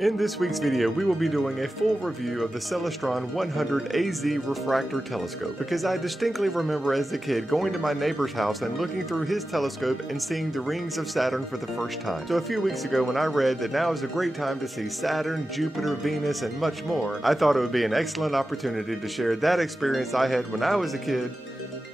In this week's video, we will be doing a full review of the Celestron 100 AZ refractor telescope because I distinctly remember as a kid going to my neighbor's house and looking through his telescope and seeing the rings of Saturn for the first time. So a few weeks ago when I read that now is a great time to see Saturn, Jupiter, Venus, and much more, I thought it would be an excellent opportunity to share that experience I had when I was a kid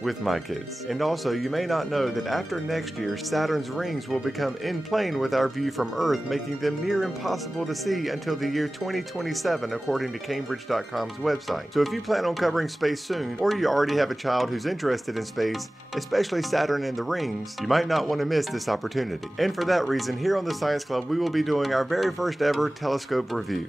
with my kids. And also, you may not know that after next year, Saturn's rings will become in plane with our view from Earth, making them near impossible to see until the year 2027, according to Cambridge.com's website. So if you plan on covering space soon, or you already have a child who's interested in space, especially Saturn and the rings, you might not want to miss this opportunity. And for that reason, here on the Science Club, we will be doing our very first ever telescope review.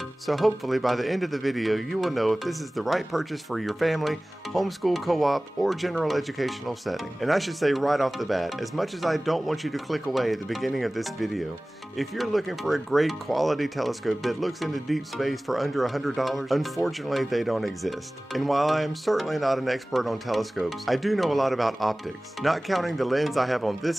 So hopefully by the end of the video, you will know if this is the right purchase for your family, homeschool co-op, or general educational setting. And I should say right off the bat, as much as I don't want you to click away at the beginning of this video, if you're looking for a great quality telescope that looks into deep space for under $100, unfortunately they don't exist. And while I am certainly not an expert on telescopes, I do know a lot about optics. Not counting the lens I have on this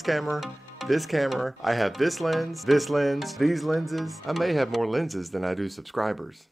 camera, this camera, I have this lens, this lens, these lenses. I may have more lenses than I do subscribers.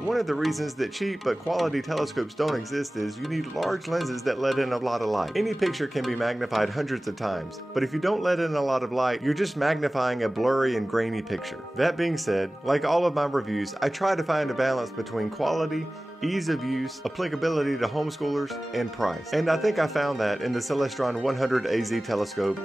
One of the reasons that cheap but quality telescopes don't exist is you need large lenses that let in a lot of light. Any picture can be magnified hundreds of times, but if you don't let in a lot of light, you're just magnifying a blurry and grainy picture. That being said, like all of my reviews, I try to find a balance between quality, ease of use, applicability to homeschoolers, and price. And I think I found that in the Celestron 100 AZ telescope,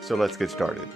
so let's get started.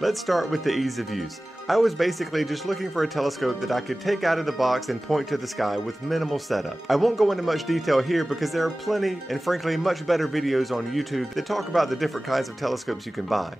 Let's start with the ease of use. I was basically just looking for a telescope that I could take out of the box and point to the sky with minimal setup. I won't go into much detail here because there are plenty and frankly much better videos on YouTube that talk about the different kinds of telescopes you can buy.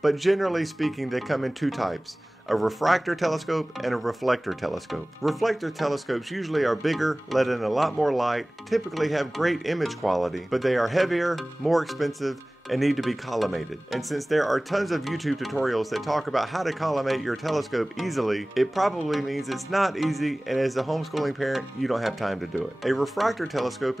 But generally speaking they come in two types a refractor telescope and a reflector telescope. Reflector telescopes usually are bigger, let in a lot more light, typically have great image quality, but they are heavier, more expensive, and need to be collimated. And since there are tons of YouTube tutorials that talk about how to collimate your telescope easily, it probably means it's not easy and as a homeschooling parent, you don't have time to do it. A refractor telescope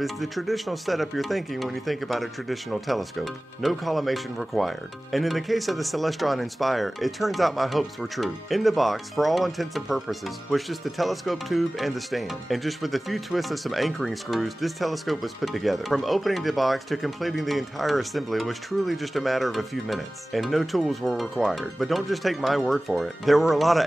is the traditional setup you're thinking when you think about a traditional telescope. No collimation required. And in the case of the Celestron Inspire, it turns out my hopes were true. In the box, for all intents and purposes, was just the telescope tube and the stand. And just with a few twists of some anchoring screws, this telescope was put together. From opening the box to completing the entire assembly was truly just a matter of a few minutes, and no tools were required. But don't just take my word for it. There were a lot of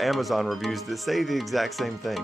Amazon reviews that say the exact same thing.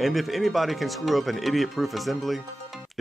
And if anybody can screw up an idiot-proof assembly,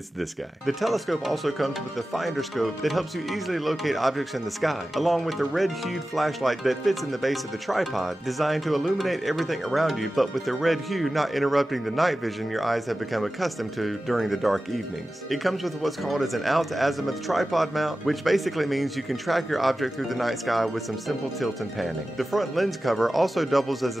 it's this guy. The telescope also comes with a finder scope that helps you easily locate objects in the sky, along with a red-hued flashlight that fits in the base of the tripod, designed to illuminate everything around you, but with the red hue not interrupting the night vision your eyes have become accustomed to during the dark evenings. It comes with what's called as an alt-azimuth tripod mount, which basically means you can track your object through the night sky with some simple tilt and panning. The front lens cover also doubles as a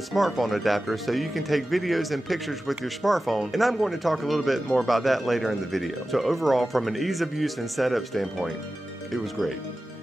smartphone adapter so you can take videos and pictures with your smartphone, and I'm going to talk a little bit more about that later in the video video. So overall, from an ease of use and setup standpoint, it was great.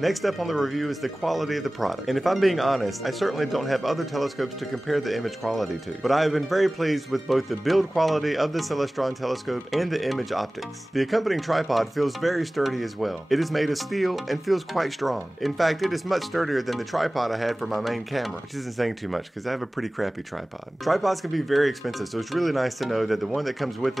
Next up on the review is the quality of the product. And if I'm being honest, I certainly don't have other telescopes to compare the image quality to, but I have been very pleased with both the build quality of the Celestron telescope and the image optics. The accompanying tripod feels very sturdy as well. It is made of steel and feels quite strong. In fact, it is much sturdier than the tripod I had for my main camera, which isn't saying too much because I have a pretty crappy tripod. Tripods can be very expensive, so it's really nice to know that the one that comes with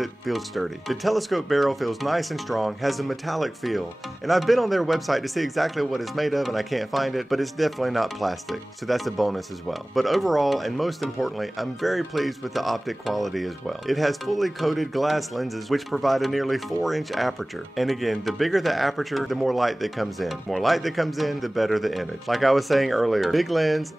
it feels sturdy. The telescope barrel feels nice and strong, has a metallic feel, and I've been on their website to see exactly it's made of and I can't find it, but it's definitely not plastic, so that's a bonus as well. But overall, and most importantly, I'm very pleased with the optic quality as well. It has fully coated glass lenses which provide a nearly 4 inch aperture. And again, the bigger the aperture, the more light that comes in. More light that comes in, the better the image. Like I was saying earlier, big lens,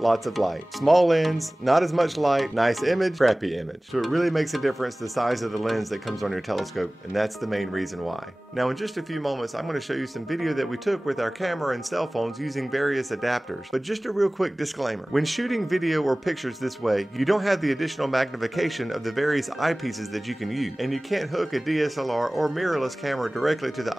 lots of light. Small lens, not as much light, nice image, crappy image. So it really makes a difference the size of the lens that comes on your telescope, and that's the main reason why. Now in just a few moments, I'm going to show you some video that we took with our camera and cell phones using various adapters. But just a real quick disclaimer. When shooting video or pictures this way, you don't have the additional magnification of the various eyepieces that you can use, and you can't hook a DSLR or mirrorless camera directly to the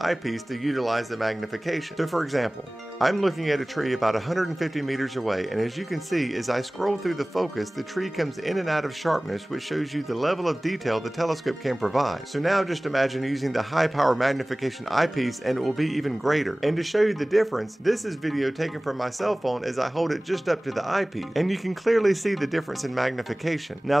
eyepiece to utilize the magnification. So for example, I'm looking at a tree about 150 meters away, and as you can see, as I scroll through the focus, the tree comes in and out of sharpness, which shows you the level of detail the telescope can provide. So now just imagine using the high power magnification eyepiece and it will be even greater. And to show you the difference, this is video taken from my cell phone as I hold it just up to the eyepiece, and you can clearly see the difference in magnification. Now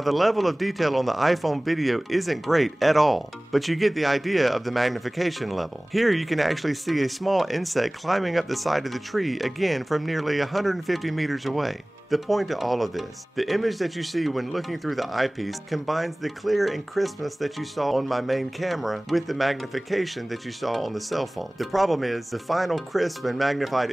the level of detail on the iPhone video isn't great at all, but you get the idea of the magnification level. Here you can actually see a small insect climbing up the side of the tree again from nearly 150 meters away. The point to all of this, the image that you see when looking through the eyepiece combines the clear and crispness that you saw on my main camera with the magnification that you saw on the cell phone. The problem is the final crisp and magnified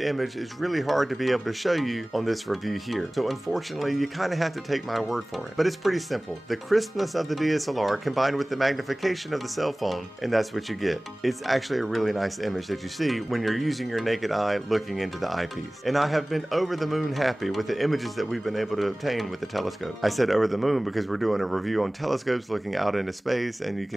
image is really hard to be able to show you on this review here. So unfortunately, you kind of have to take my word for it. But it's pretty simple. The crispness of the DSLR combined with the magnification of the cell phone, and that's what you get. It's actually a really nice image that you see when you're using your naked eye looking into the eyepiece. And I have been over the moon happy with the images that we've been able to obtain with the telescope. I said over the moon because we're doing a review on telescopes looking out into space and you can,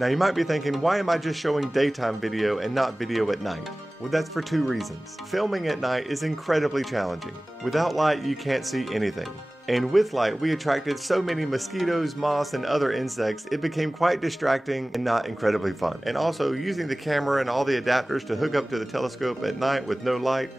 now you might be thinking why am I just showing daytime video and not video at night? Well, that's for two reasons. Filming at night is incredibly challenging. Without light, you can't see anything. And with light, we attracted so many mosquitoes, moths, and other insects, it became quite distracting and not incredibly fun. And also, using the camera and all the adapters to hook up to the telescope at night with no light,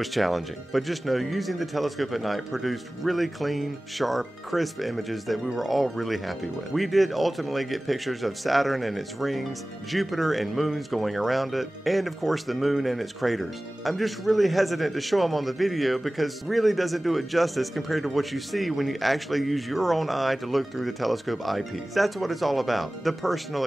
was challenging. But just know using the telescope at night produced really clean, sharp, crisp images that we were all really happy with. We did ultimately get pictures of Saturn and its rings, Jupiter and moons going around it, and of course the moon and its craters. I'm just really hesitant to show them on the video because really doesn't do it justice compared to what you see when you actually use your own eye to look through the telescope eyepiece. That's what it's all about, the personal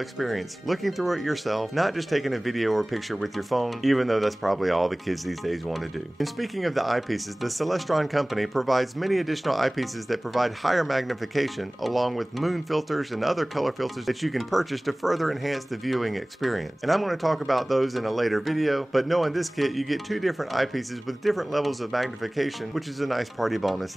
experience, looking through it yourself, not just taking a video or picture with your phone, even though that's probably all the kids these days want to do. And speaking of the eyepieces, the Celestron company provides many additional eyepieces that provide higher magnification along with moon filters and other color filters that you can purchase to further enhance the viewing experience. And I'm going to talk about those in a later video, but knowing this kit, you get two different eyepieces with different levels of magnification, which is a nice party bonus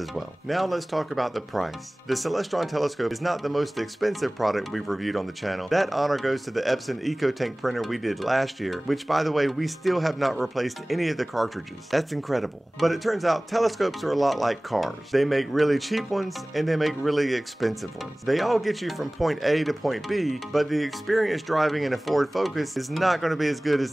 as well. Now let's talk about the price. The Celestron telescope is not the most expensive product we've reviewed on the channel. That honor goes to the Epson EcoTank printer we did last year, which by the way, we still have not replaced any of the cartridges. That's incredible. But it turns out telescopes are a lot like cars. They make really cheap ones and they make really expensive ones. They all get you from point A to point B, but the experience driving in a Ford Focus is not going to be as good as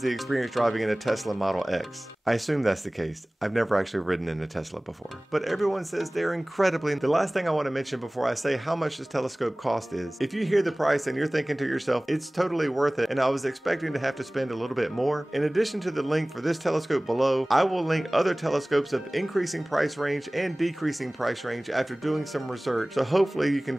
the experience driving in a Tesla Model X. I assume that's the case. I've never actually ridden in a Tesla before. But everyone says they're incredibly. The last thing I want to mention before I say how much this telescope cost is, if you hear the price and you're thinking to yourself, it's totally worth it, and I was expecting to have to spend a little bit more, in addition to the link for this telescope below, I will link other telescopes of increasing price range and decreasing price range after doing some research, so hopefully you can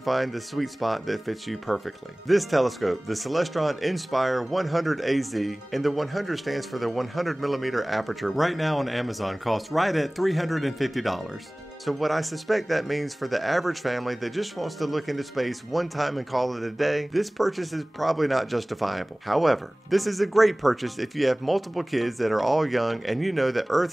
find the sweet spot that fits you perfectly. This telescope, the Celestron Inspire 100 AZ, and the 100 stands for the 100 millimeter aperture right now on Amazon costs right at $350. So what I suspect that means for the average family that just wants to look into space one time and call it a day, this purchase is probably not justifiable. However, this is a great purchase if you have multiple kids that are all young and you know that earth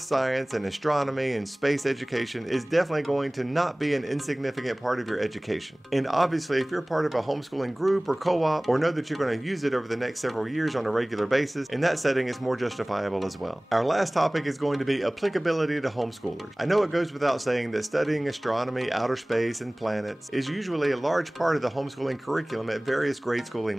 science and astronomy and space education is definitely going to not be an insignificant part of your education. And obviously if you're part of a homeschooling group or co-op or know that you're going to use it over the next several years on a regular basis, in that setting is more justifiable as well. Our last topic is going to be applicability to homeschoolers. I know it goes without saying that studying astronomy, outer space, and planets is usually a large part of the homeschooling curriculum at various grade schooling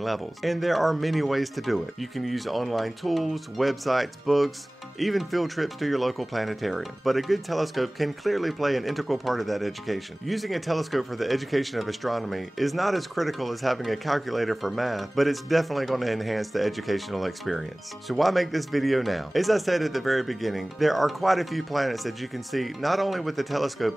levels, and there are many ways to do it. You can use online tools, websites, books, even field trips to your local planetarium. But a good telescope can clearly play an integral part of that education. Using a telescope for the education of astronomy is not as critical as having a calculator for math, but it's definitely going to enhance the educational experience. So why make this video now? As I said at the very beginning, there are quite a few planets that you can see not only with the telescope,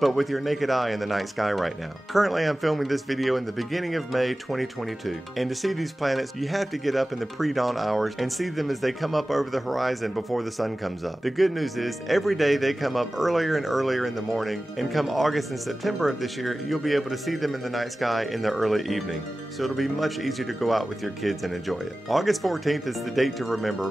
but with your naked eye in the night sky right now. Currently, I'm filming this video in the beginning of May 2022, and to see these planets, you have to get up in the pre-dawn hours and see them as they come up over the horizon before the sun comes up. The good news is, every day they come up earlier and earlier in the morning, and come August and September of this year, you'll be able to see them in the night sky in the early evening. So it'll be much easier to go out with your kids and enjoy it. August 14th is the date to remember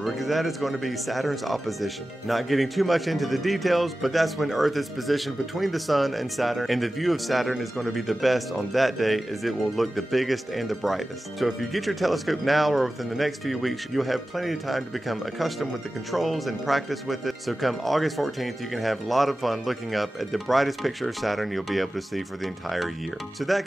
because that is going to be Saturn's opposition. Not getting too much into the details, but that's when Earth is positioned between the Sun and Saturn, and the view of Saturn is going to be the best on that day as it will look the biggest and the brightest. So if you get your telescope now or within the next few weeks, you'll have plenty of time to become accustomed with the controls and practice practice with it. So come August 14th, you can have a lot of fun looking up at the brightest picture of Saturn you'll be able to see for the entire year. So that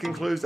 concludes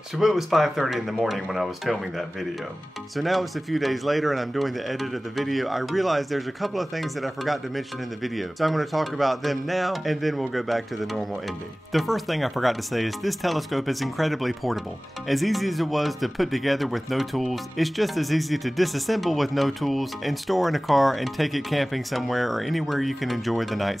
So it was 5.30 in the morning when I was filming that video. So now it's a few days later and I'm doing the edit of the video. I realized there's a couple of things that I forgot to mention in the video. So I'm going to talk about them now and then we'll go back to the normal ending. The first thing I forgot to say is this telescope is incredibly portable. As easy as it was to put together with no tools, it's just as easy to disassemble with no tools and store in a car and take it camping somewhere or anywhere you can enjoy the night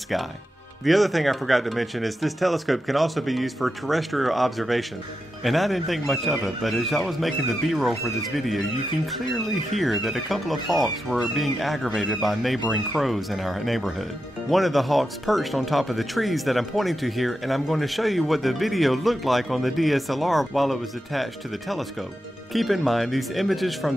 sky. The other thing I forgot to mention is this telescope can also be used for terrestrial observation. And I didn't think much of it, but as I was making the b-roll for this video, you can clearly hear that a couple of hawks were being aggravated by neighboring crows in our neighborhood. One of the hawks perched on top of the trees that I'm pointing to here, and I'm going to show you what the video looked like on the DSLR while it was attached to the telescope. Keep in mind, these images from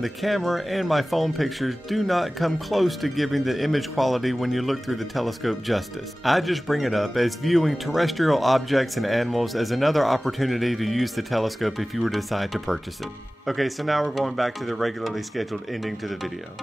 the camera and my phone pictures do not come close to giving the image quality when you look through the telescope justice. I just bring it up as viewing terrestrial objects and animals as another opportunity to use the telescope if you were to decide to purchase it. Okay, so now we're going back to the regularly scheduled ending to the video.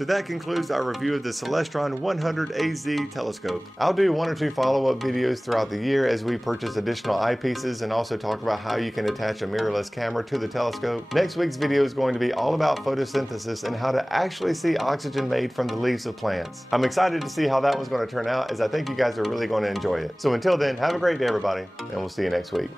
So that concludes our review of the Celestron 100 AZ telescope. I'll do one or two follow-up videos throughout the year as we purchase additional eyepieces and also talk about how you can attach a mirrorless camera to the telescope. Next week's video is going to be all about photosynthesis and how to actually see oxygen made from the leaves of plants. I'm excited to see how that one's going to turn out as I think you guys are really going to enjoy it. So until then, have a great day everybody and we'll see you next week.